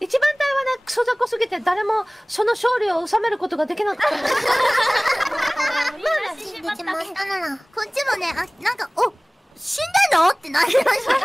一番隊はね、クソ雑魚すぎて誰もその？勝利を収めることができなかった。まあね、死んでしまったなら、こっちもね、あ、なんか、お死んだの？ってなりました。ま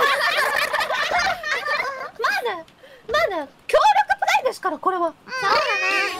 あね、まあね、協力プレイですから、これは。そうだね。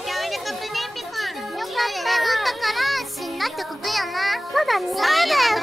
協力プレイピコン。よかった。打ったから死んだってことやな。そうだね。そうだよ、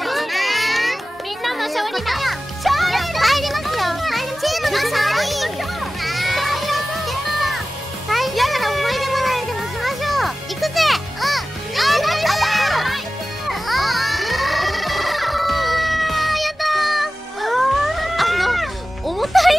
みんなの勝利だ。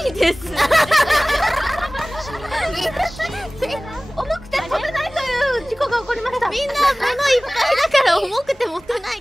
いです。重くて飛べないという事故が起こりました。みんな物いっぱいだから重くて持てない。